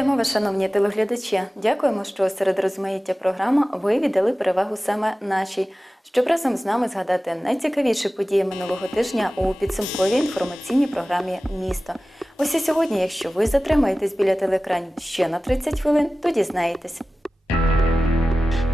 Вітаємо вас, шановні телеглядачі. Дякуємо, що серед розмаїття програми ви віддали перевагу саме нашій, щоб разом з нами згадати найцікавіші події минулого тижня у підсумковій інформаційній програмі Місто. Ось і сьогодні, якщо ви затримаєтесь біля телекранів ще на 30 хвилин, то дізнаєтесь.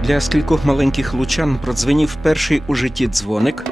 Для скількох маленьких лучан продзвенів перший у житті дзвоник.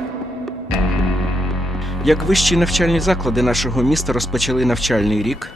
Як вищі навчальні заклади нашого міста розпочали навчальний рік.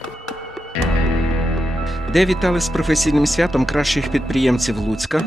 Де вітали з професійним святом кращих підприємців Луцька.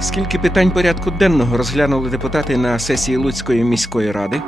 Скільки питань порядку денного розглянули депутати на сесії Луцької міської ради.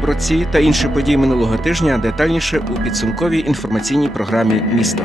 Про ці та інші події минулого тижня детальніше у підсумковій інформаційній програмі Місто.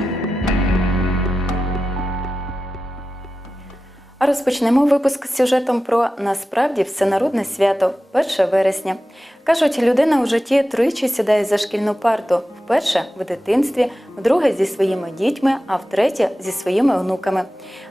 А розпочнемо випуск з сюжетом про насправді всенародне свято 1 вересня. Кажуть, людина у житті тричі сідає за шкільну парту: вперше в дитинстві, вдруге зі своїми дітьми, а втретє зі своїми онуками.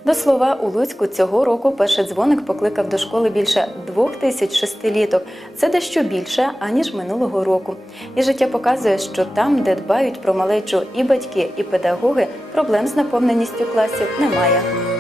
До слова, у Луцьку цього року перший дзвоник покликав до школи більше двох тисяч шестиліток. Це дещо більше аніж минулого року. І життя показує, що там, де дбають про малечу і батьки, і педагоги, проблем з наповненістю класів немає.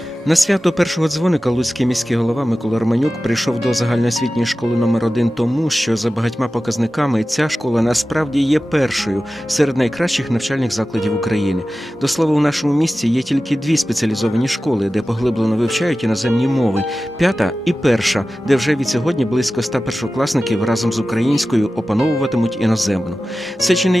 На свято першого дзвоника Луцький міський голова Микола Романюк прийшов до загальноосвітньої школи номер 1 тому, що за багатьма показниками ця школа насправді є першою серед найкращих навчальних закладів України. До слова, у нашому місті є тільки дві спеціалізовані школи, де поглиблено вивчають іноземні мови: п'ята і перша, де вже від сьогодні близько ста першокласників разом з українською опановуватимуть іноземну. Це чи не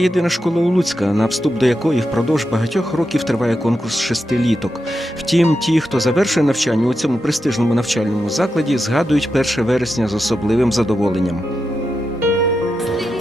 єдина школа у Луцька, на вступ до якої впродовж багатьох років триває конкурс шестиліток. Втім, ті, хто завершує навчання у цьому престижному навчальному закладі, згадують 1 вересня з особливим задоволенням.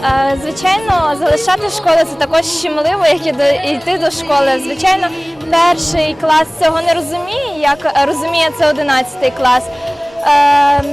Е, Звичайно, залишати школу це також щемливо, як і йти до школи. Звичайно, перший клас цього не розуміє, як е, розуміє це 11 клас. Е,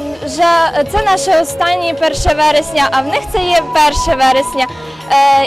це наше останнє 1 вересня, а в них це є 1 вересня.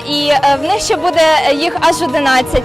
І в них ще буде їх аж 11.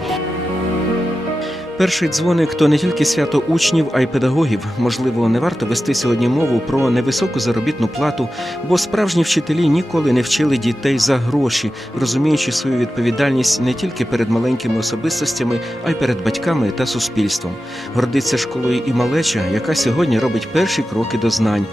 Перший дзвоник то не тільки свято учнів, а й педагогів. Можливо, не варто вести сьогодні мову про невисоку заробітну плату, бо справжні вчителі ніколи не вчили дітей за гроші, розуміючи свою відповідальність не тільки перед маленькими особистостями, а й перед батьками та суспільством. Гордиться школою і малеча, яка сьогодні робить перші кроки до знань.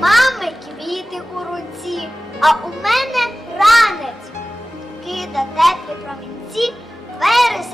Мами квіти у руці, а у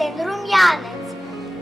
вересень рум'янець.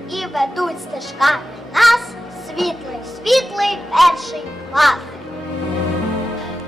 І ведуть стежками нас світлий, світлий перший клас.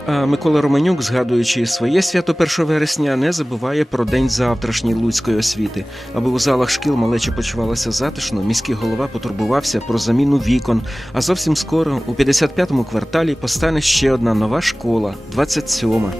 А Микола Романюк, згадуючи своє свято 1 вересня, не забуває про день завтрашньої луцької освіти. Аби у залах шкіл малеча почувалася затишно, міський голова потурбувався про заміну вікон. А зовсім скоро, у 55-му кварталі, постане ще одна нова школа, 27-ма.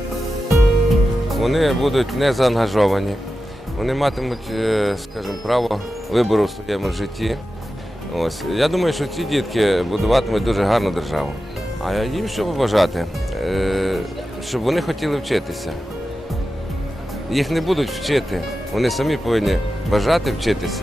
Вони будуть не заангажовані, вони матимуть, е, скажімо, право вибору в своєму житті. Ось. Я думаю, що ці дітки будуватимуть дуже гарну державу. А їм що побажати? Е, Щоб вони хотіли вчитися. Їх не будуть вчити, вони самі повинні бажати вчитися.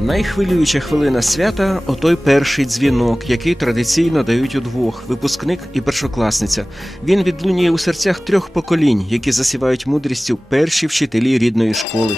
Найхвилююча хвилина свята отой перший дзвінок, який традиційно дають удвох випускник і першокласниця. Він відлунює у серцях трьох поколінь, які засівають мудрістю перші вчителі рідної школи.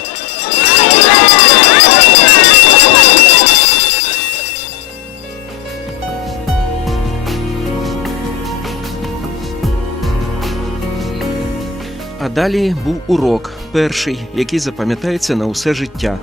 А далі був урок, перший, який запам'ятається на усе життя.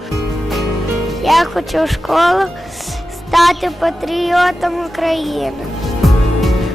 Хочу в школу стати патріотом України.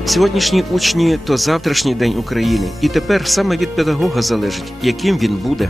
Сьогоднішні учні то завтрашній день України, і тепер саме від педагога залежить, яким він буде.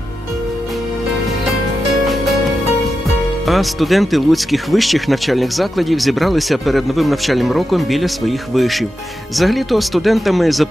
А студенти луцьких вищих навчальних закладів зібралися перед новим навчальним роком біля своїх вишів. Взагалі-то студентами за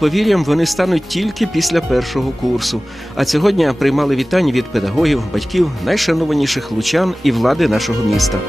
вони стануть тільки після першого курсу. А цього дня приймали вітання від педагогів, батьків, найшанованіших лучан і влади нашого міста.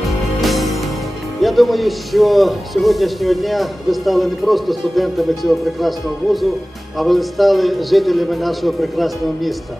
Я думаю, що сьогоднішнього дня ви стали не просто студентами цього прекрасного вузу, а ви стали жителями нашого прекрасного міста.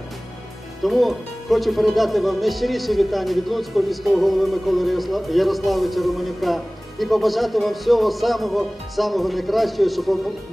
Тому хочу передати вам найщиріші вітання від Луцького міського голови Миколи Ярославовича Романюка і побажати вам всього самого самого найкращого, що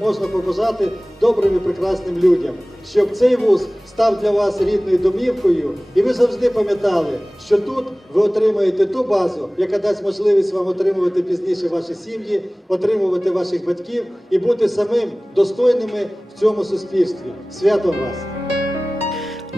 можна побажати добрим і прекрасним людям, щоб цей вуз став для вас рідною домівкою, і ви завжди пам'ятали, що тут ви отримаєте ту базу, яка дасть можливість вам отримувати пізніше ваші сім'ї, отримувати ваших батьків і бути самим достойними в цьому суспільстві. Святом вас!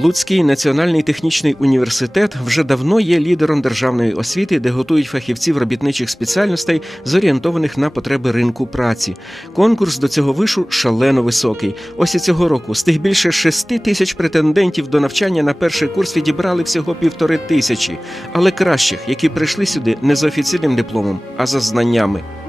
Луцький національний технічний університет вже давно є лідером державної освіти, де готують фахівців робітничих спеціальностей, зорієнтованих на потреби ринку праці. Конкурс до цього вишу шалено високий. Ось і цього року з тих більше шести тисяч претендентів до навчання на перший курс відібрали всього півтори тисячі, але кращих, які прийшли сюди не за офіційним дипломом, а за знаннями.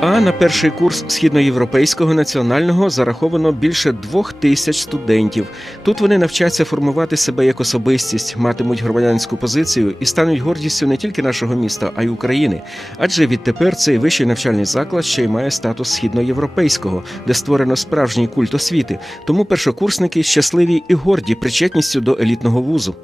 А на перший курс східноєвропейського національного зараховано більше двох тисяч студентів. Тут вони навчаться формувати себе як особистість, матимуть громадянську позицію і стануть гордістю не тільки нашого міста, а й України. Адже відтепер цей вищий навчальний заклад ще й має статус східноєвропейського, де створено справжній культ освіти. Тому першокурсники щасливі і горді причетністю до елітного вузу.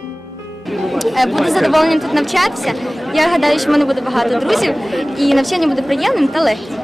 Е, Буду задоволенням тут навчатися. Я гадаю, що в мене буде багато друзів, і навчання буде приємним та легким.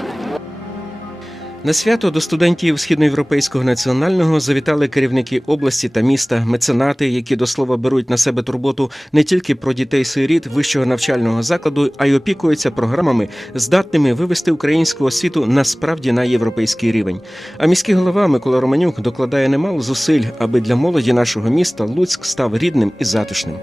На свято до студентів східноєвропейського національного завітали керівники області та міста, меценати, які до слова беруть на себе турботу не тільки про дітей-сиріт вищого навчального закладу, а й опікуються програмами, здатними вивести українську освіту насправді на європейський рівень. А міський голова Микола Романюк докладає немало зусиль, аби для молоді нашого міста Луцьк став рідним і затишним.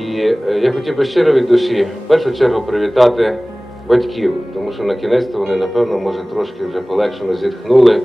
І е, я хотів би щиро від душі в першу чергу привітати батьків, тому що на кінець вони, напевно, може трошки вже полегшено зітхнули,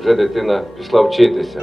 вже дитина пішла вчитися.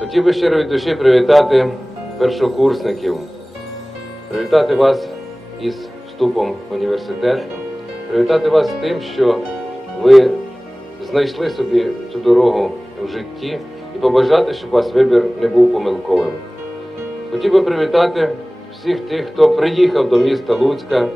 Хотів би щиро від душі привітати першокурсників, привітати вас із вступом в університет, привітати вас з тим, що ви знайшли собі цю дорогу в житті і побажати, щоб у вас вибір не був помилковим. Хотів би привітати всіх тих, хто приїхав до міста Луцька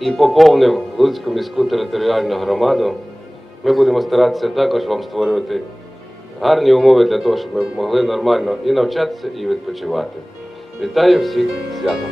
і поповнив Луцьку міську територіальну громаду. Ми будемо старатися також вам створювати гарні умови для того, щоб ми могли нормально і навчатися, і відпочивати. Вітаю всіх святом!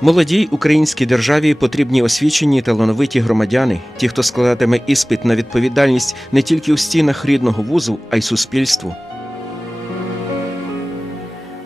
Молодій українській державі потрібні освічені талановиті громадяни, ті, хто складатиме іспит на відповідальність не тільки у стінах рідного вузу, а й суспільству.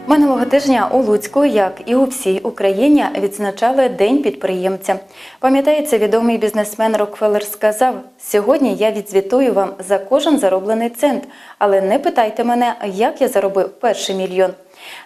Минулого тижня у Луцьку, як і у всій Україні, відзначали День підприємця. Пам'ятається, відомий бізнесмен Рокфеллер сказав: сьогодні я відзвітую вам за кожен зароблений цент, але не питайте мене, як я заробив перший мільйон.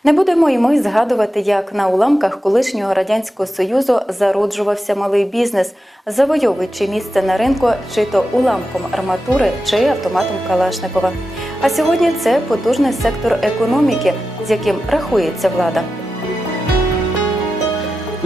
Не будемо й ми згадувати, як на уламках колишнього радянського союзу зароджувався малий бізнес, завойовуючи місце на ринку чи то уламком арматури, чи автоматом Калашникова. А сьогодні це потужний сектор економіки, з яким рахується влада.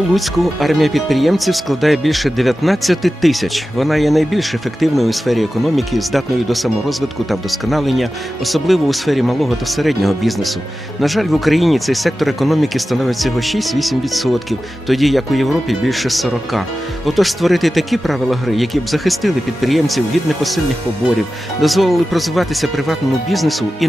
У Луцьку армія підприємців складає більше 19 тисяч. Вона є найбільш ефективною у сфері економіки, здатною до саморозвитку та вдосконалення, особливо у сфері малого та середнього бізнесу. На жаль, в Україні цей сектор економіки становить всього 6-8%, тоді як у Європі більше 40%. Отож, створити такі правила гри, які б захистили підприємців від непосильних поборів, дозволили розвиватися приватному бізнесу і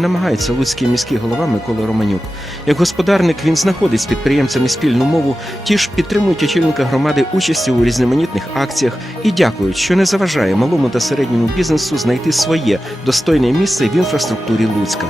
намагається луцький міський голова Микола Романюк. Як господарник він знаходить з підприємцями спільну мову, ті ж підтримують очільника громади участі у різноманітних акціях і дякують, що не заважає малому та середньому бізнесу знайти своє достойне місце в інфраструктурі Луцька.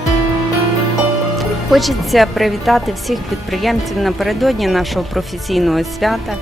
Хочеться привітати всіх підприємців напередодні нашого професійного свята,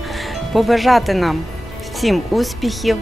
побажати нам всім успіхів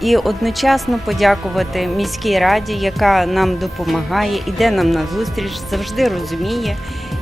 і одночасно подякувати міській раді, яка нам допомагає, іде нам на зустріч, завжди розуміє.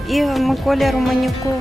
І Миколі Романюку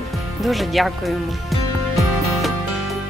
дуже дякуємо.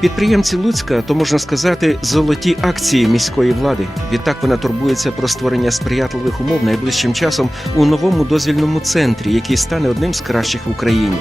Підприємці Луцька, то можна сказати, золоті акції міської влади. Відтак вона турбується про створення сприятливих умов найближчим часом у новому дозвільному центрі, який стане одним з кращих в Україні.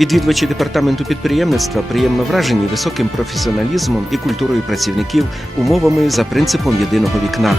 Відвідувачі департаменту підприємництва приємно вражені високим професіоналізмом і культурою працівників, умовами за принципом єдиного вікна.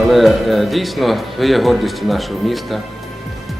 Але е, дійсно ви є гордістю нашого міста.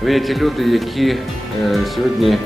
Ви є ті люди, які е, сьогодні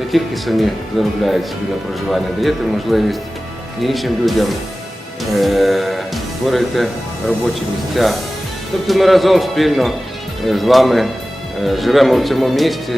не тільки самі заробляють собі на проживання, даєте можливість іншим людям, е, створюєте робочі місця. Тобто ми разом спільно е, з вами е, живемо в цьому місті,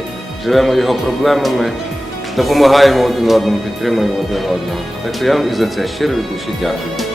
живемо його проблемами допомагаємо один одному, підтримуємо один одного. Так що я вам і за це щиро від душі дякую.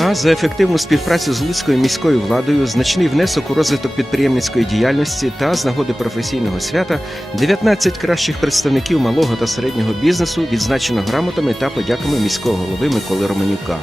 А за ефективну співпрацю з Луцькою міською владою, значний внесок у розвиток підприємницької діяльності та з нагоди професійного свята 19 кращих представників малого та середнього бізнесу відзначено грамотами та подяками міського голови Миколи Романюка.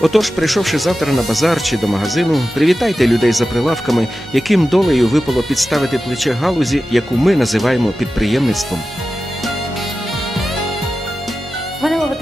Отож, прийшовши завтра на базар чи до магазину, привітайте людей за прилавками, яким долею випало підставити плече галузі, яку ми називаємо підприємництвом.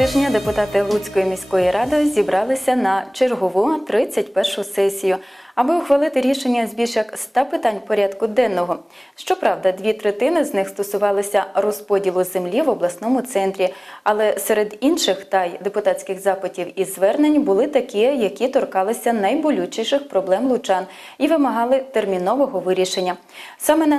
Тижня депутати Луцької міської ради зібралися на чергову 31 сесію, аби ухвалити рішення з більш як 100 питань порядку денного. Щоправда, дві третини з них стосувалися розподілу землі в обласному центрі, але серед інших та й депутатських запитів і звернень були такі, які торкалися найболючіших проблем лучан і вимагали термінового вирішення. Саме на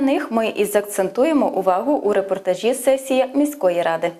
них ми і заакцентуємо увагу у репортажі сесії міської ради.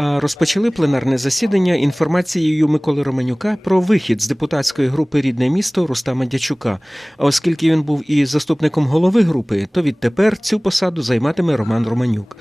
Розпочали пленарне засідання інформацією Миколи Романюка про вихід з депутатської групи Рідне місто Рустама Дячука. А оскільки він був і заступником голови групи, то відтепер цю посаду займатиме Роман Романюк.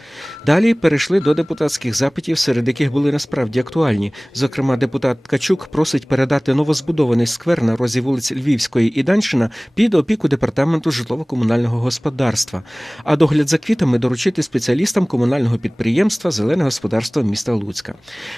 Далі перейшли до депутатських запитів, серед яких були насправді актуальні. Зокрема, депутат Ткачук просить передати новозбудований сквер на розі вулиць Львівської і Данщина під опіку департаменту житлово-комунального господарства, а догляд за квітами доручити спеціалістам комунального підприємства Зелене господарство міста Луцька.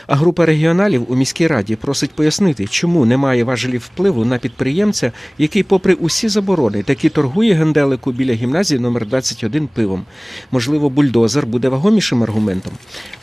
А група регіоналів у міській раді просить пояснити, чому немає важелів впливу на підприємця, який, попри усі заборони, таки торгує генделику біля гімназії номер 21 пивом. Можливо, бульдозер буде вагомішим аргументом.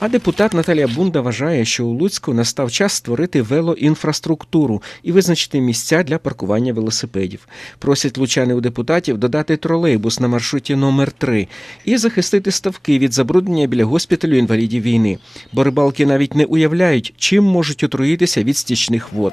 А депутат Наталія Бунда вважає, що у Луцьку настав час створити велоінфраструктуру і визначити місця для паркування велосипедів. Просять лучани у депутатів додати тролейбус на маршруті номер 3 і захистити ставки від забруднення біля госпіталю інвалідів війни. Бо рибалки навіть не уявляють, чим можуть отруїтися від стічних вод.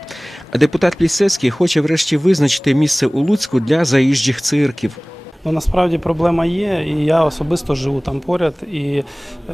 А депутат Плісецький хоче врешті визначити місце у Луцьку для заїжджих цирків. Ну, насправді проблема є, і я особисто живу там поряд. І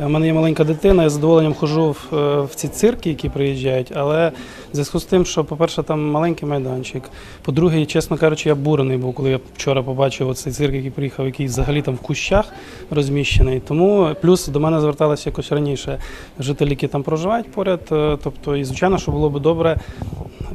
е, в мене є маленька дитина, я з задоволенням ходжу в, е, в ці цирки, які приїжджають. Але в зв'язку з тим, що, по-перше, там маленький майданчик. По-друге, чесно кажучи, я бурений був, коли я вчора побачив цей цирк, який приїхав, який взагалі там в кущах розміщений. Тому плюс до мене зверталися якось раніше жителі, які там проживають поряд. Е, Тобто, і звичайно, що було б добре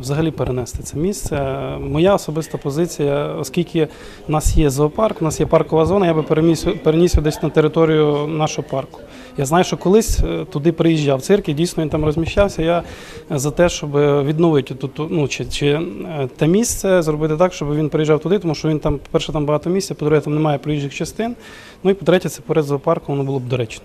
взагалі перенести це місце. Моя особиста позиція, оскільки в нас є зоопарк, у нас є паркова зона, я би переніс, переніс десь на територію нашого парку. Я знаю, що колись е, туди приїжджав цирк, і дійсно він там розміщався. Я за те, щоб відновити тут ну, чи, чи е, те місце, зробити так, щоб він приїжджав туди, тому що він там, по-перше, там багато місця, по-друге, там немає проїжджих частин. Ну і по-третє, це поряд зоопарком воно було б доречно.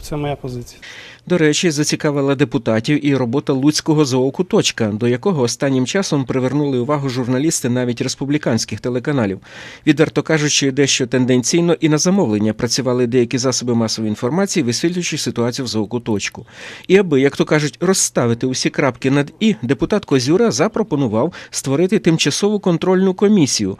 То це моя позиція. До речі, зацікавила депутатів і робота Луцького зоокуточка, до якого останнім часом привернули увагу журналісти навіть республіканських телеканалів. Відверто кажучи, дещо тенденційно і на замовлення працювали деякі засоби масової інформації, висвітлюючи ситуацію в зоокуточку. І аби, як то кажуть, розставити усі крапки над і, депутат Козюра запропонував створити тимчасову контрольну комісію,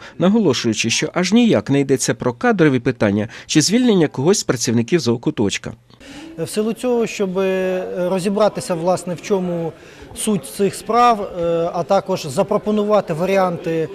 наголошуючи, що аж ніяк не йдеться про кадрові питання чи звільнення когось з працівників зоокуточка. В силу цього, щоб е, розібратися власне в чому суть цих справ, е, а також запропонувати варіанти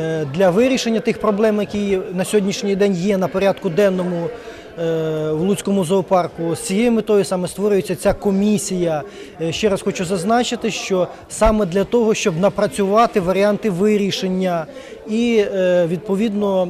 е, для вирішення тих проблем, які на сьогоднішній день є на порядку денному в Луцькому зоопарку. З цією метою саме створюється ця комісія. Е, Ще раз хочу зазначити, що саме для того, щоб напрацювати варіанти вирішення і е, відповідно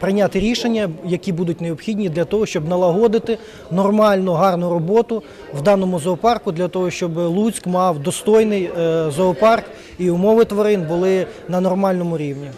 прийняти рішення, які будуть необхідні для того, щоб налагодити нормальну, гарну роботу в даному зоопарку, для того, щоб Луцьк мав достойний е, зоопарк і умови тварин були на нормальному рівні.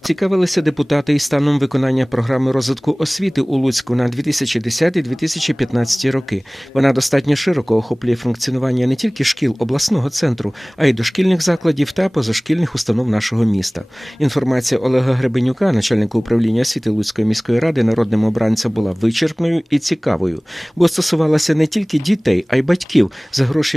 Цікавилися депутати і станом виконання програми розвитку освіти у Луцьку на 2010-2015 роки. Вона достатньо широко охоплює функціонування не тільки шкіл обласного центру, а й дошкільних закладів та позашкільних установ нашого міста. Інформація Олега Гребенюка, начальника управління освіти Луцької міської ради, народним обранцям була вичерпною і цікавою, бо стосувалася не тільки дітей, а й батьків, за гроші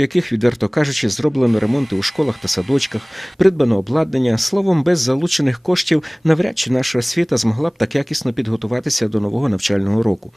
яких, відверто кажучи, зроблено ремонти у школах та садочках, придбано обладнання, словом, без залучених коштів навряд чи наша освіта змогла б так якісно підготуватися до нового навчального року.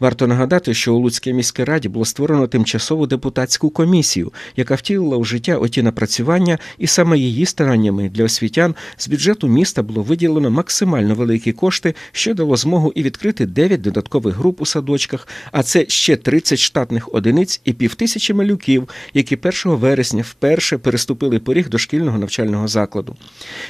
Варто нагадати, що у Луцькій міській раді було створено тимчасову депутатську комісію, яка втілила у життя оті напрацювання, і саме її стараннями для освітян з бюджету міста було виділено максимально великі кошти, що дало змогу і відкрити 9 додаткових груп у садочках, а це ще 30 штатних одиниць і півтисячі малюків, які 1 вересня вперше переступили поріг дошкільного навчального закладу.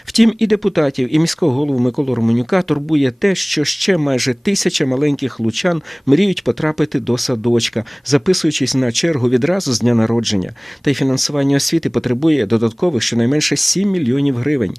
Втім, і депутатів, і міського голову Миколу Романюка турбує те, що ще майже тисяча маленьких лучан мріють потрапити до садочка, записуючись на чергу відразу з дня народження. Та й фінансування освіти потребує додаткових щонайменше 7 мільйонів гривень.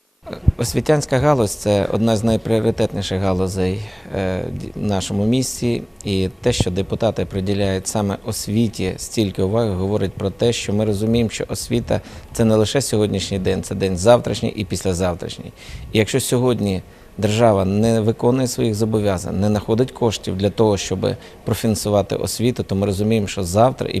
Освітянська галузь це одна з найпріоритетніших галузей е, в нашому місті. І те, що депутати приділяють саме освіті стільки уваги, говорить про те, що ми розуміємо, що освіта це не лише сьогоднішній день, це день завтрашній і післязавтрашній. І якщо сьогодні держава не виконує своїх зобов'язань, не знаходить коштів для того, щоб профінансувати освіту, то ми розуміємо, що завтра і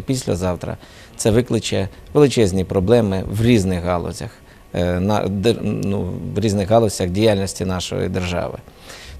післязавтра це викличе величезні проблеми в різних галузях на дер- ну, в різних галузях діяльності нашої держави.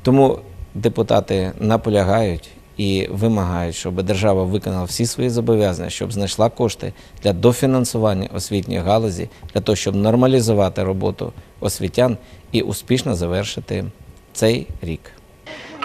Тому депутати наполягають і вимагають, щоб держава виконала всі свої зобов'язання, щоб знайшла кошти для дофінансування освітньої галузі, для того, щоб нормалізувати роботу освітян і успішно завершити цей рік.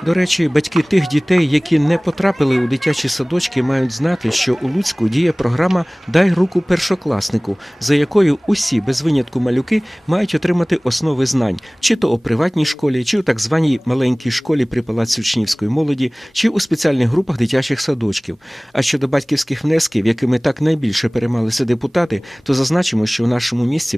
До речі, батьки тих дітей, які не потрапили у дитячі садочки, мають знати, що у Луцьку діє програма Дай руку першокласнику, за якою усі без винятку малюки мають отримати основи знань, чи то у приватній школі, чи у так званій маленькій школі при палаці учнівської молоді, чи у спеціальних групах дитячих садочків. А щодо батьківських внесків, якими так найбільше переймалися депутати, то зазначимо, що у нашому місті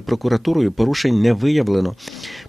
прокуратурою порушень не виявлено.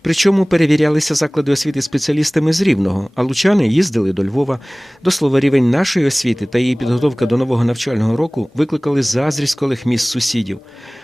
Причому перевірялися заклади освіти спеціалістами з Рівного, а лучани їздили до Львова. До слова, рівень нашої освіти та її підготовка до нового навчального року викликали заздрість колег міст сусідів.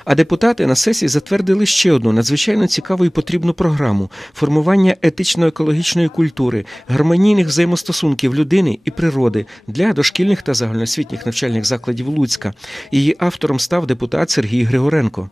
А депутати на сесії затвердили ще одну надзвичайно цікаву і потрібну програму формування етично-екологічної культури, гармонійних взаємостосунків людини і природи для дошкільних та загальноосвітніх навчальних закладів Луцька. Її автором став депутат Сергій Григоренко.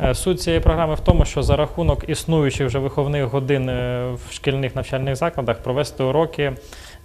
Е, Суть цієї програми в тому, що за рахунок існуючих вже виховних годин е, в шкільних навчальних закладах провести уроки,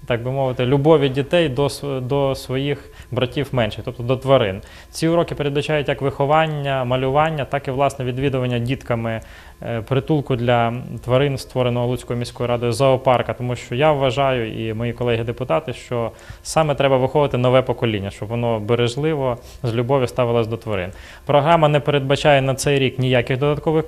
так би мовити, любові дітей до, до своїх братів менших, тобто до тварин. Ці уроки передбачають як виховання, малювання, так і власне відвідування дітками е, притулку для тварин, створеного Луцькою міською радою зоопарка. Тому що я вважаю, і мої колеги-депутати, що саме треба виховувати нове покоління, щоб воно бережливо з любов'ю ставилось до тварин. Програма не передбачає на цей рік ніяких додаткових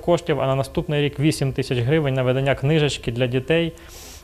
коштів, а на наступний рік 8 тисяч гривень на видання книжечки для дітей.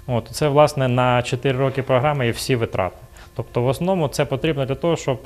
От, це, власне, на 4 роки програми і всі витрати. Тобто, в основному це потрібно для того, щоб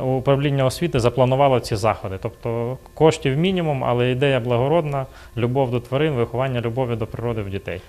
управління освіти запланувало ці заходи. Тобто коштів мінімум, але ідея благородна, любов до тварин, виховання любові до природи в дітей.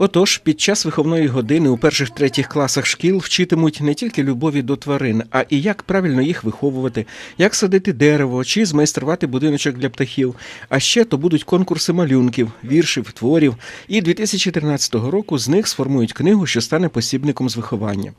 Отож, під час виховної години у перших третіх класах шкіл вчитимуть не тільки любові до тварин, а і як правильно їх виховувати, як садити дерево чи змайструвати будиночок для птахів. А ще то будуть конкурси малюнків, віршів, творів. І 2013 року з них сформують книгу, що стане посібником з виховання.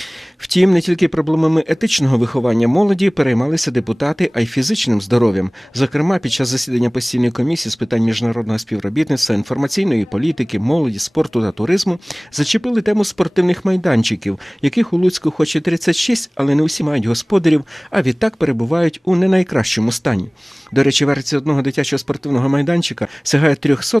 Втім, не тільки проблемами етичного виховання молоді переймалися депутати, а й фізичним здоров'ям. Зокрема, під час засідання постійної комісії з питань міжнародного співробітництва, інформаційної політики, молоді, спорту та туризму зачепили тему спортивних майданчиків, яких у Луцьку хоч і 36, але не усі мають господарів, а відтак перебувають у не найкращому стані. До речі, вартість одного дитячого спортивного майданчика сягає 300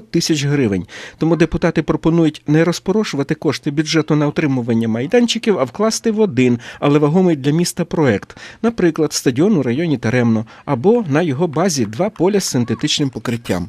тисяч гривень. Тому депутати пропонують не розпорошувати кошти бюджету на утримування майданчиків, а вкласти в один, але вагомий для міста проект, наприклад, стадіон у районі Теремно або на його базі два поля з синтетичним покриттям.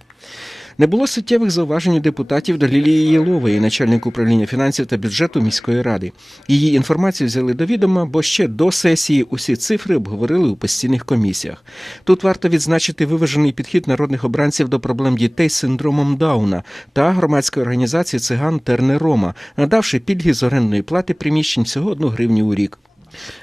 Не було суттєвих зауважень у депутатів до Лілії Єлової, начальник управління фінансів та бюджету міської ради. Її інформацію взяли до відома, бо ще до сесії усі цифри обговорили у постійних комісіях. Тут варто відзначити виважений підхід народних обранців до проблем дітей з синдромом Дауна та громадської організації циган Терне Рома, надавши пільги з орендної плати приміщень всього одну гривню у рік.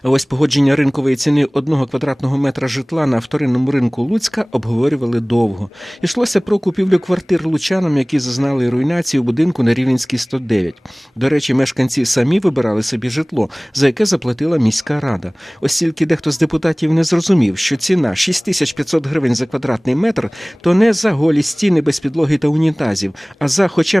Ось погодження ринкової ціни одного квадратного метра житла на вторинному ринку Луцька обговорювали довго. Йшлося про купівлю квартир лучанам, які зазнали руйнації у будинку на Рівненській 109. До речі, мешканці самі вибирали собі житло, за яке заплатила міська рада. Ось тільки дехто з депутатів не зрозумів, що ціна 6500 гривень за квадратний метр то не за голі стіни без підлоги та унітазів, а за хоча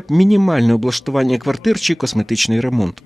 б мінімальне облаштування квартир чи косметичний ремонт.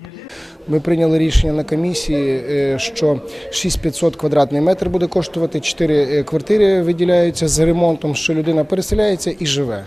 Ми прийняли рішення на комісії, що 6500 квадратний метр буде коштувати, 4 квартири виділяються з ремонтом, що людина переселяється і живе.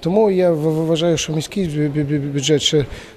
Тому я вважаю, що міський бю- бю- бю- бюджет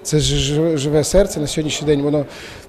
це живе- серце. На сьогоднішній день воно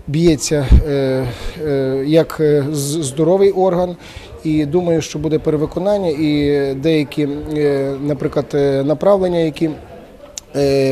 б'ється е, е, як е, здоровий орган. І думаю, що буде перевиконання і деякі, е, наприклад, е, направлення, які е,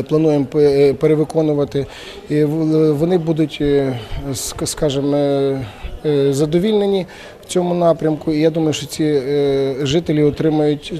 плануємо е, перевиконувати. І Вони будуть, е, скажімо, е, е, задовільнені в цьому напрямку. І я думаю, що ці е, жителі отримають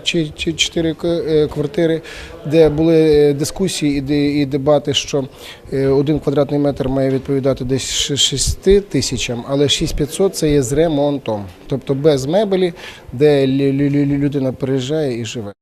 чотири е, квартири, де були е, дискусії і дебати, що е, один квадратний метр має відповідати десь 6 тисячам, але 6500 – це є з ремонтом, тобто без мебелі, де лю- лю- лю- людина приїжджає і живе.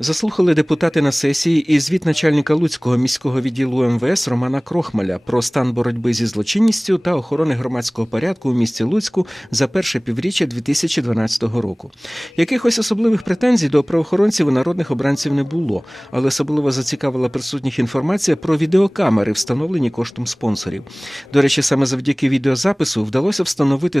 Заслухали депутати на сесії і звіт начальника Луцького міського відділу МВС Романа Крохмаля про стан боротьби зі злочинністю та охорони громадського порядку у місті Луцьку за перше півріччя 2012 року. Якихось особливих претензій до правоохоронців і народних обранців не було, але особливо зацікавила присутніх інформація про відеокамери, встановлені коштом спонсорів. До речі, саме завдяки відеозапису вдалося встановити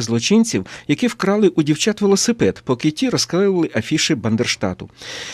злочинців, які вкрали у дівчат велосипед, поки ті розклеювали афіши Бандерштату.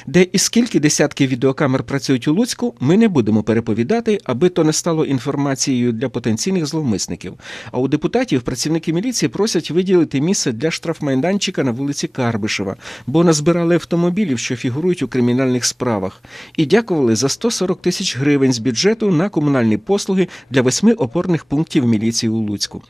Де і скільки десятків відеокамер працюють у Луцьку, ми не будемо переповідати, аби то не стало інформацією для потенційних зловмисників. А у депутатів працівники міліції просять виділити місце для штрафмайданчика на вулиці Карбишева, бо назбирали автомобілів, що фігурують у кримінальних справах, і дякували за 140 тисяч гривень з бюджету на комунальні послуги для восьми опорних пунктів міліції у Луцьку.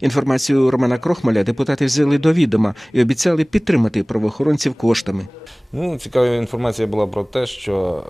Інформацію Романа Крохмаля депутати взяли до відома і обіцяли підтримати правоохоронців коштами. Ну, цікава інформація була про те, що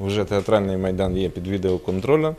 е, вже театральний майдан є під відеоконтролем,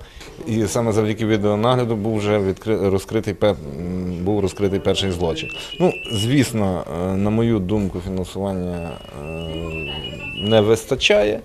і саме завдяки відеонагляду був вже відкри... розкритий, пе- м, був розкритий перший злочин. Ну, звісно, е, на мою думку, фінансування е, не вистачає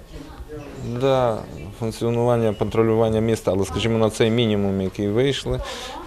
для функціонування патрулювання міста, але, скажімо, на цей мінімум, який вийшли,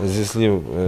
зі слів е,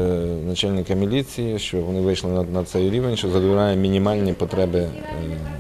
начальника міліції, що вони вийшли на, цей рівень, що задовольняє мінімальні потреби е,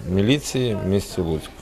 міліції в місті Луцьку.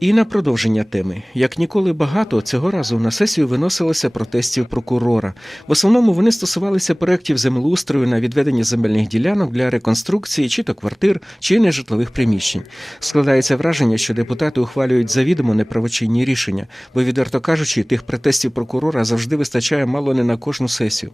І на продовження теми, як ніколи багато, цього разу на сесію виносилося протестів прокурора. В основному вони стосувалися проєктів землеустрою на відведення земельних ділянок для реконструкції чи то квартир, чи нежитлових приміщень. Складається враження, що депутати ухвалюють завідомо неправочинні рішення, бо, відверто кажучи, тих протестів прокурора завжди вистачає мало не на кожну сесію.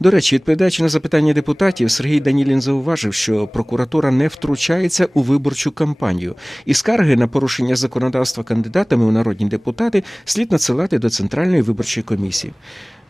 До речі, відповідаючи на запитання депутатів, Сергій Данілін зауважив, що прокуратура не втручається у виборчу кампанію, і скарги на порушення законодавства кандидатами у народні депутати слід надсилати до Центральної виборчої комісії.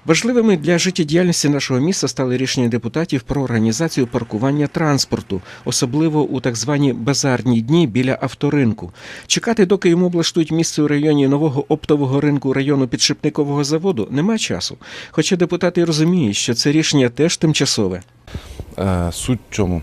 Важливими для життєдіяльності нашого міста стали рішення депутатів про організацію паркування транспорту, особливо у так звані базарні дні біля авторинку. Чекати, доки йому облаштують місце у районі нового оптового ринку району підшипникового заводу, нема часу. Хоча депутати розуміють, що це рішення теж тимчасове. Е, Суть чому?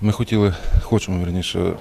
Ми хотіли, хочемо верніше, е,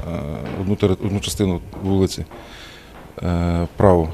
одну, одну частину вулиці е, право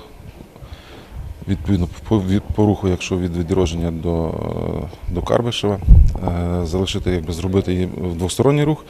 відповідно по, по руху, якщо від відродження до, до Карбишева, е, залишити, якби зробити її в двосторонній рух,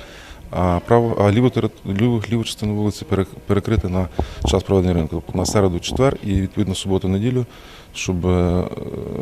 а право, а ліву, ліву, ліву частину вулиці перекрити на час проведення ринку, на середу, четвер і відповідно суботу, неділю, щоб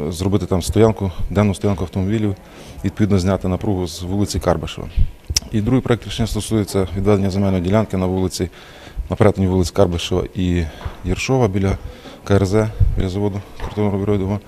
зробити там стоянку, денну стоянку автомобілів, відповідно зняти напругу з вулиці Карбишева. І другий проект рішення стосується відведення земельної ділянки на вулиці, на перетині вулиць Карбишева і Єршова біля КРЗ, біля заводу картонного рубероїдового,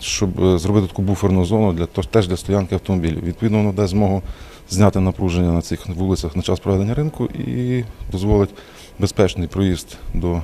щоб е, зробити таку буферну зону для теж для стоянки автомобілів. Відповідно, воно дасть змогу зняти напруження на цих вулицях на час проведення ринку і дозволить безпечний проїзд до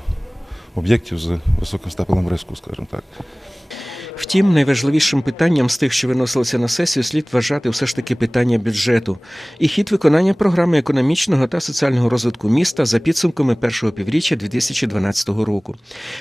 об'єктів з високим степенем риску, скажімо так. Втім, найважливішим питанням з тих, що виносилося на сесію, слід вважати все ж таки питання бюджету і хід виконання програми економічного та соціального розвитку міста за підсумками першого півріччя 2012 року.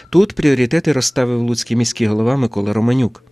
Тут пріоритети розставив луцький міський голова Микола Романюк.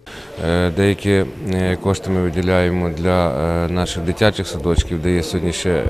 Е, Деякі е, кошти ми виділяємо для е, наших дитячих садочків, де є сьогодні ще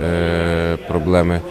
проблеми.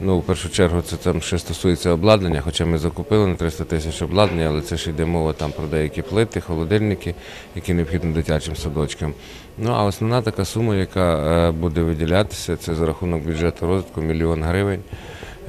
Ну, в першу чергу, це там ще стосується обладнання, хоча ми закупили на 300 тисяч обладнання, але це ще йде мова там про деякі плити, холодильники, які необхідні дитячим садочкам. Ну а основна така сума, яка е, буде виділятися, це за рахунок бюджету розвитку мільйон гривень.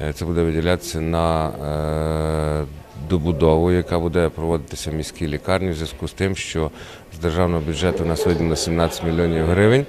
Е, Це буде виділятися на е, добудову, яка буде проводитися в міській лікарні, в зв'язку з тим, що з державного бюджету на сьогодні на 17 мільйонів гривень.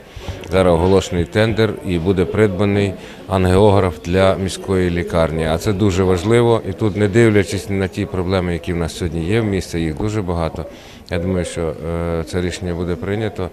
Зараз оголошений тендер і буде придбаний ангіограф для міської лікарні. А це дуже важливо. І тут, не дивлячись на ті проблеми, які в нас сьогодні є в місті, їх дуже багато. Я думаю, що е, це рішення буде прийнято.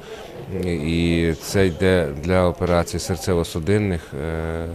І це йде для операцій серцево-судинних. Е,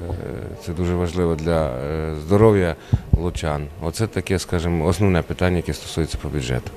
Це дуже важливо для е, здоров'я лучан. Оце таке, скажімо, основне питання, яке стосується по бюджету.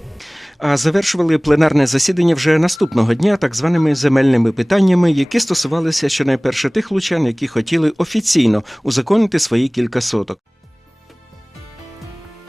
А завершували пленарне засідання вже наступного дня так званими земельними питаннями, які стосувалися щонайперше тих лучан, які хотіли офіційно узаконити свої кілька соток.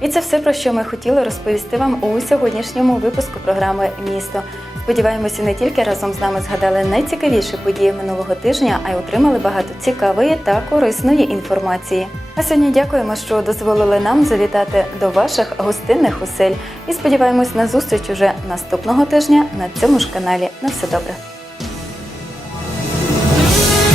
І це все, про що ми хотіли розповісти вам у сьогоднішньому випуску програми Місто. Сподіваємося, не тільки разом з нами згадали найцікавіші події минулого тижня, а й отримали багато цікавої та корисної інформації. А сьогодні дякуємо, що дозволили нам завітати до ваших гостинних осель. І сподіваємось на зустріч уже наступного тижня на цьому ж каналі. На все добре.